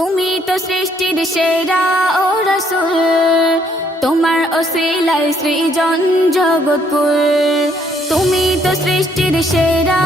তুমি তো সৃষ্টির সেরা ও রসুল। তোমার অশিলাই সৃজন জগৎকুল তুমি তো সৃষ্টির সেরা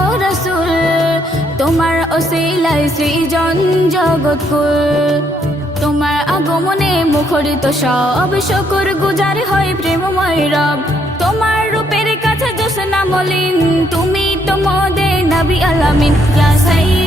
ও রসুল। তোমার অশিলাই সৃজন জগৎকুল তোমার আগমনে মুখরিত সব শকুর গুজার হয় প্রেমময় রব। তোমার রূপের কাছে জোসনা মলিন, তুমি তো মোদের নবী আলামিন। ইয়া সাইয়্যিদুল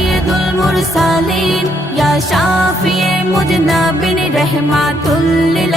রহমাতুল লিল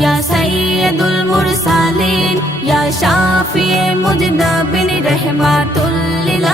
ইয়া সাইয়্যিদুল মুরসালিন ইয়া শাফিয়ে মুজনাবিন রহমাতুল লিল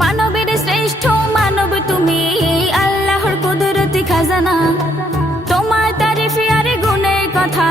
মানবের শ্রেষ্ঠ মানব তুমি, আল্লাহর কুদরতি খাজানা। তোমার তারিফ আর গুণের কথা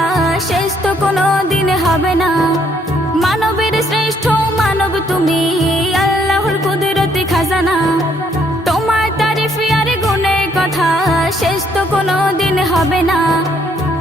শেষ তো কোনো দিন হবে না।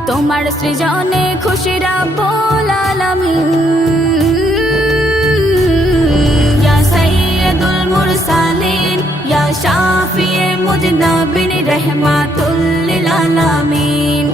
তোমার সৃজনে খুশি রাব্বুল আলামিন ইয়া সাইয়্যিদুল মুরসালিন, ইয়া শাফিয়ে মুজনাবিন রহমাতুল লিল আলামিন।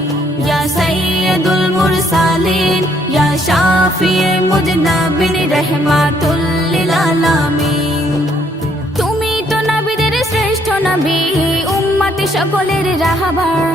ইয়া সাইয়্যিদুল মুরসালিন, ইয়া শাফিয়ে মুজনাবিন রহমাতুল লিল আলামিন। তুমি তো নবীদের শ্রেষ্ঠ নবী সকলের রাহাবার।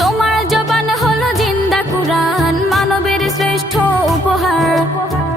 তোমার জবান হলো জিন্দা কুরআন, মানবের শ্রেষ্ঠ উপহার।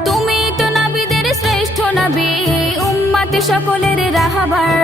তুমি তো নাবিদের শ্রেষ্ঠ নাবি, উম্মাতে সকলের রাহাবার।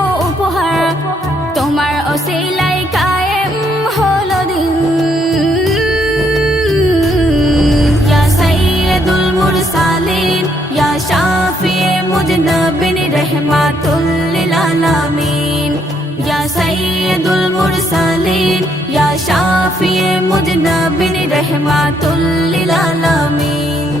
সাইয়্যিদুল মুরসালিন ইয়া শাফিয়ে মুজনাবিন রহমাতুল লিল আলামিন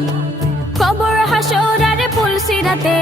কবর হাসর আর পুলসিরাতে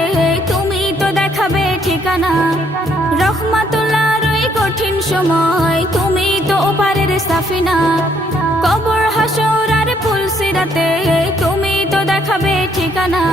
তুমি তো দেখাবে ঠিকানা। রহমাতুল্লাহ ওই কঠিন সময়, তুমি তো ওপারের সাফিনা। কবর হাসর আর পুলসিরাতে তুমি তো দেখাবে ঠিকানা।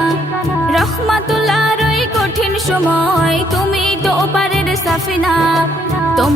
রহমাতুল্লাহ ওই কঠিন সময়, তুমি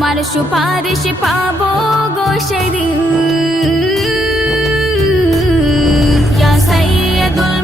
তোমার সুপারিশ পাবো গো সেদিন।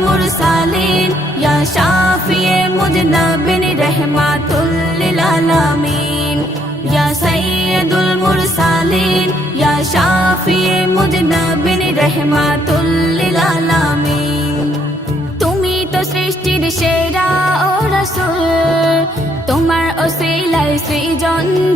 মুরসালিন, ইয়া শাফিয়ে মুজনাবিন রহমাতুল লিল আলামিন। ইয়া সাইয়্যিদুল মুরসালিন, ইয়া শাফিয়ে মুজনাবিন রহমাতুল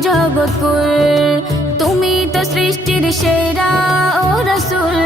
জগৎকুল তুমি তো সৃষ্টির সেরা ও রসুল।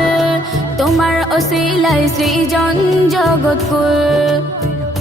তোমার অশিলাই সৃজন জগৎকুল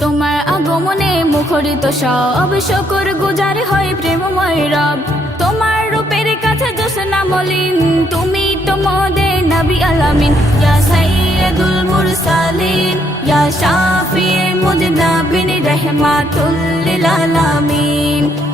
তোমার আগমনে মুখরিত সব শকুর গুজার হয় প্রেমময় রব। তোমার রূপের কাছে জোসনা মলিন। তুমি তো মোদের নবী আলামিন। ইয়া সাইয়্যিদুল মুরসালিন। ইয়া শাফিয়ে মুজনাবিন। রহমাতুল লিল আলামিন।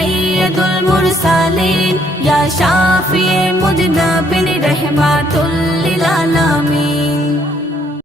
ইয়া সাইয়্যিদুল মুরসালিন ইয়া শাফিয়ে মুজনাবিন রহমাতুল লিল আলামিন